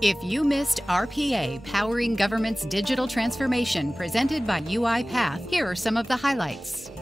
If you missed RPA Powering Government's Digital Transformation presented by UiPath, here are some of the highlights.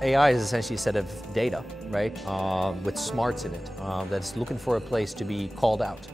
AI is essentially a set of data, right, uh, with smarts in it um, uh, that's looking for a place to be called out.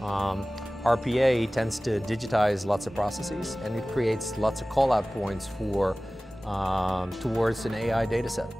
Um, RPA tends to digitize lots of processes and it creates lots of call out points for um, towards an AI data set.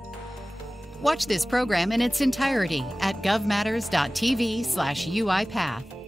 Watch this program in its entirety at govmatters.tv slash UiPath.